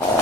you